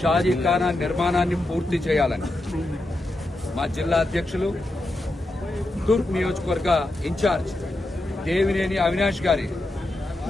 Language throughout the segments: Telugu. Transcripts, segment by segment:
షాజీఖానా నిర్మాణాన్ని పూర్తి చేయాలని మా జిల్లా అధ్యక్షులు తూర్పు నియోజకవర్గ ఇన్ఛార్జ్ దేవినేని అవినాష్ గారి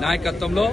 నాయకత్వంలో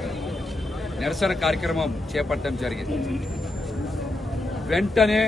నిరసన కార్యక్రమం చేపట్టడం జరిగింది. వెంటనే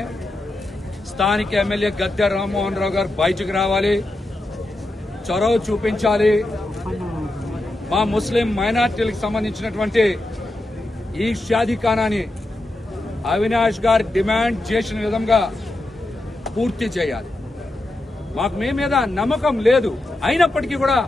స్థానిక ఎమ్మెల్యే గద్దె రామ్మోహన్ రావు గారు బయటకు రావాలి చొరవ చూపించాలి. మా ముస్లిం మైనార్టీలకు సంబంధించినటువంటి ఈ షాదీఖానాని అవినాష్ గారు డిమాండ్ చేసిన విధంగా పూర్తి చేయాలి. మాకు మీ మీద నమ్మకం లేదు. అయినప్పటికీ కూడా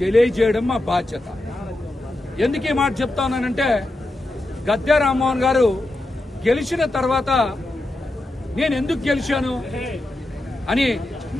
తెలియజేయడం మా బాధ్యత. ఎందుకు ఈ మాట చెప్తానంటే గద్దె రామ్మోహన్ గారు గెలిచిన తర్వాత నేను ఎందుకు గెలిచాను అని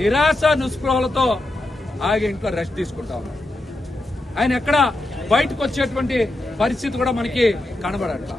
నిరాశ నిస్పృహలతో ఆగి ఇంట్లో రెస్ట్ తీసుకుంటా ఉన్నాను ఆయన ఎక్కడ బయటకు వచ్చేటువంటి పరిస్థితి కూడా మనకి కనబడట్లా.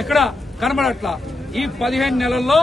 ఎక్కడ కనబడట్లా? ఈ పదిహేను నెలల్లో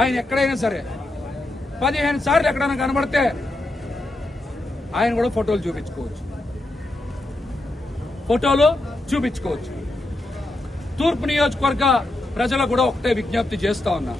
ఆయన ఎక్కడైనా సరే పదిహేను సార్లు ఎక్కడైనా కనబడితే ఆయన కూడా ఫోటోలు చూపించుకోవచ్చు. ఫోటోలు చూపించుకోవచ్చు. తూర్పు నియోజకవర్గ ప్రజలకు కూడా ఒకటే విజ్ఞప్తి చేస్తా ఉన్నా.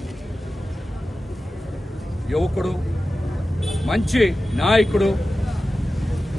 యువకుడు మంచి నాయకుడు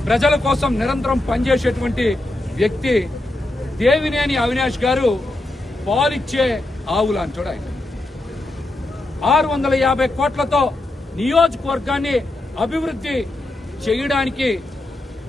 ప్రజల కోసం నిరంతరం పనిచేసేటువంటి వ్యక్తి దేవినేని అవినాష్ గారు పాలిచ్చే ఆవులాంటోడు ఆయన. ఆరు వందల యాభై కోట్లతో నియోజకవర్గాన్ని అభివృద్ధి చేయడానికి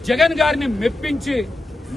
జగన్ గారిని మెప్పించి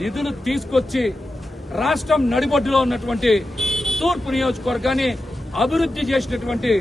నిధులు తీసుకొచ్చి రాష్ట్రం నడిబొడ్డులో ఉన్నటువంటి తూర్పు నియోజకవర్గాన్ని అభివృద్ధి చేసినటువంటి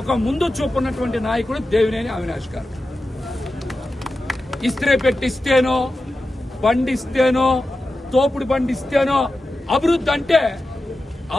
ఒక ముందు చూపు ఉన్నటువంటి నాయకుడు దేవినేని అవినాష్ గారు. ఇస్త్రీ పెట్టిస్తేనో బండిస్తేనో తోపుడు బండిస్తేనో అభివృద్ధి అంటే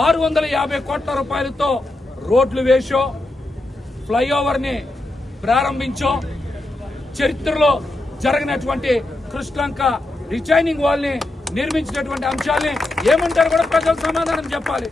ఆరు వందల యాభై కోట్ల రూపాయలతో రోడ్లు వేసో ఫ్లైఓవర్ని ప్రారంభించో చరిత్రలో జరిగినటువంటి కృష్ణంక రిచైనింగ్ వాల్ని నిర్మించినటువంటి అంశాల్ని ఏమంటారు కూడా ప్రజలు సమాధానం చెప్పాలి.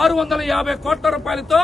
ఆరు వందల యాభై కోట్ల రూపాయలతో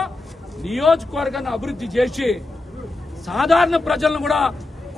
నియోజకవర్గాన్ని అభివృద్ధి చేసి సాధారణ ప్రజలను కూడా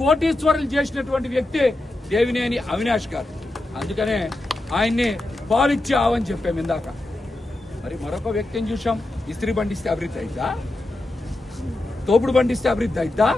కోటీశ్వరులు చేసినటువంటి వ్యక్తి దేవినేని అవినాష్ గారు. అందుకనే ఆయన్ని పాలిచ్చావని చెప్పాము ఇందాక. మరి మరొక వ్యక్తిని చూసాం ఇస్త్రీ బండిస్తే అభివృద్ధి అవుతా తోపుడు బండిస్తే అభివృద్ధి అవుతా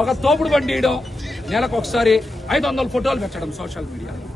ఒక తోపుడు బండి ఇయడం నెలకు ఒకసారి ఐదు వందల ఫోటోలు పెట్టడం సోషల్ మీడియాలో.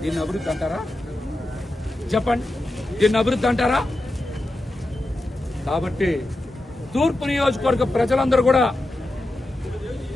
దీన్ని అభివృద్ధి అంటారా? చెప్పండి. దీన్ని అభివృద్ధి అంటారా? కాబట్టి తూర్పు నియోజకవర్గ ప్రజలందరూ కూడా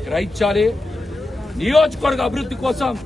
గ్రహించాలి. నియోజకవర్గ అభివృద్ధి కోసం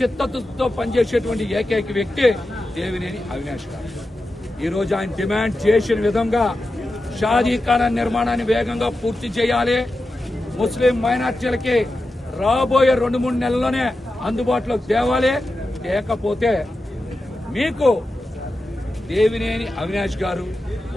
చిత్తతో పనిచేసేటువంటి ఏకైక వ్యక్తి దేవినేని అవినాష్ గారు. ఈరోజు ఆయన డిమాండ్ చేసిన విధంగా షాదీఖానా నిర్మాణాన్ని వేగంగా పూర్తి చేయాలి. ముస్లిం మైనార్టీలకి రాబోయే రెండు మూడు నెలల్లోనే అందుబాటులోకి తేవాలి. లేకపోతే మీకు దేవినేని అవినాష్ గారు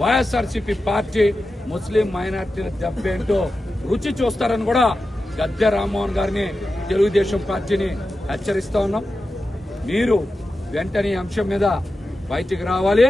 వైఎస్ఆర్సీపీ పార్టీ ముస్లిం మైనార్టీల దెబ్బేంటో రుచి చూస్తారని కూడా గద్దె రామ్మోహన్ గారిని తెలుగుదేశం పార్టీని హెచ్చరిస్తూ ఉన్నాం. మీరు వెంటనే అంశం మీద బయటికి రావాలి.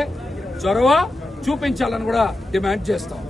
చొరవ చూపించాలని కూడా డిమాండ్ చేస్తాం